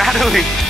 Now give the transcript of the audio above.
Natalie.